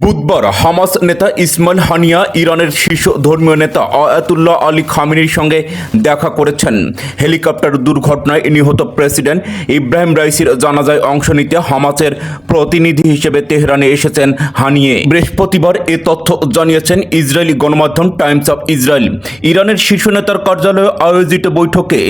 বুধবার হামাস নেতা ইসমাইল হানিয়া ইরানের শীর্ষ ধর্মীয় নেতা আয়াতুল্লাহ আলী খামিনির সঙ্গে দেখা করেছেন। হেলিকপ্টার দুর্ঘটনায় নিহত প্রেসিডেন্ট ইব্রাহিম রাইসির জানাজায় অংশ নিতে হামাসের প্রতিনিধি হিসেবে তেহরানে এসেছেন হানিয়ে। বৃহস্পতিবার এ তথ্য জানিয়েছেন ইসরায়েলি গণমাধ্যম টাইমস অফ ইসরায়েল। ইরানের শীর্ষ নেতার কার্যালয়ে আয়োজিত বৈঠকে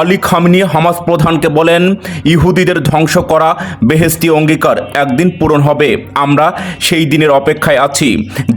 আলী খামিনি হামাস প্রধানকে বলেন, ইহুদিদের ধ্বংস করা বেহেস্তি অঙ্গীকার একদিন পূরণ হবে। আমরা সেই দিনের অপেক্ষায় আছি।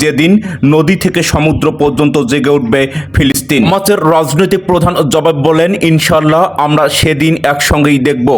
যেদিন নদী থেকে সমুদ্র পর্যন্ত জেগে উঠবে ফিলিস্তিন। মাসের রাজনৈতিক প্রধান জবাব বলেন ইনশাল্লাহ আমরা সেদিন একসঙ্গেই দেখব।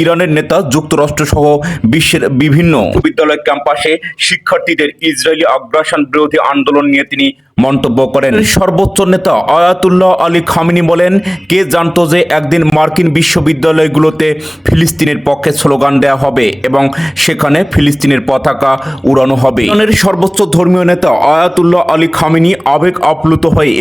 ইরানের নেতা যুক্তরাষ্ট্র সহ বিশ্বের বিভিন্ন বিদ্যালয় ক্যাম্পাসে শিক্ষার্থীদের ইসরায়েলি আগ্রাসন বিরোধী আন্দোলন নিয়ে তিনি মন্তব্য করেন। সর্বোচ্চ নেতা আয়াতুল্লাহ আলী খামিনি বলেন কে জানতো যে একদিন মার্কিন বিশ্ববিদ্যালয়গুলোতে ফিলিস্তিনের পক্ষে স্লোগান দেওয়া হবে এবং সেখানে ফিলিস্তিনের পতাকা উড়ানো হবে? ইরানের সর্বোচ্চ ধর্মীয় নেতা আয়াতুল্লাহ আলী খামিনি আবেগ আপ্লুত হয়ে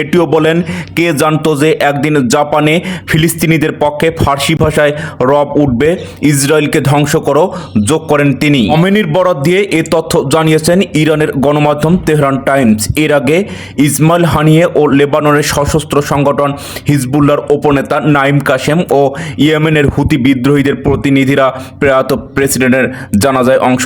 এটিও বলেন কে জানতো যে একদিন জাপানে ফিলিস্তিনিদের পক্ষে ফার্সি ভাষায় রব উঠবে ইসরায়েলকে ধ্বংস করো। যোগ করেন তিনি। অমেনির বরাদ দিয়ে এ তথ্য জানিয়েছেন ইরানের গণমাধ্যম তেহরান টাইমস। এর আগে ইসমাইল হানিয়ে ও লেবাননের সশস্ত্র সংগঠন হিজবুল্লার উপনেতা নাইম কাশেম ও ইয়েমেনের হুতি বিদ্রোহীদের প্রতিনিধিরা প্রয়াত প্রেসিডেন্টের জানাজায় অংশ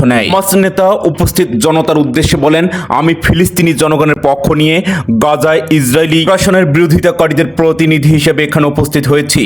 নেয়। হামাস নেতা উপস্থিত জনতার উদ্দেশ্যে বলেন আমি ফিলিস্তিনি জনগণের পক্ষ নিয়ে গাজায় ইসরায়েলি আগ্রাসনের বিরোধিতাকারীদের প্রতিনিধি হিসেবে এখানে উপস্থিত হয়েছি।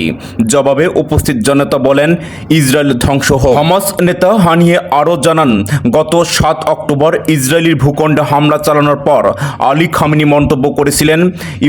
জবাবে উপস্থিত জনতা বলেন ইসরায়েল ধ্বংস হোক। হামাস নেতা হানিয়ে আরও জানান গত সাত অক্টোবর ইসরায়েলির ভূখণ্ডে হামলা চালানোর পর আলী খামিনি মন্তব্য করেছিলেন,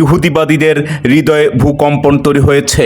ইহুদিবাদীদের হৃদয়ে ভূকম্পন তৈরি হয়েছে।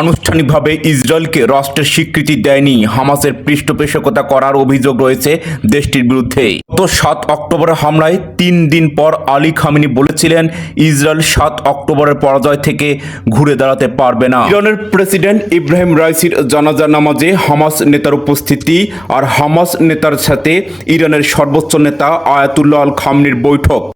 আনুষ্ঠানিকভাবে ইসরায়েলকে রাষ্ট্রের স্বীকৃতি দেয়নি। হামাসের পৃষ্ঠপোষকতা করার অভিযোগ রয়েছে দেশটির বিরুদ্ধে। গত সাত অক্টোবরের হামলায় তিন দিন পর আলী খামিনি বলেছিলেন, ইসরায়েল সাত অক্টোবরের পরাজয় থেকে ঘুরে দাঁড়াতে পারবে না। ইরানের প্রেসিডেন্ট ইব্রাহিম রাইসির জানাজা নামাজে হামাস নেতার উপস্থিতি আর হামাস নেতার সাথে ইরানের সর্বোচ্চ নেতা আয়াতুল্লাহ আল খামনির বৈঠক।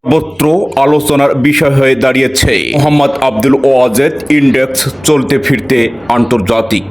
সর্বত্র আলোচনার বিষয় হয়ে দাঁড়িয়েছে। মোহাম্মদ আব্দুল ওয়াজেদ ইন্ডেক্স চলতে ফিরতে আন্তর্জাতিক।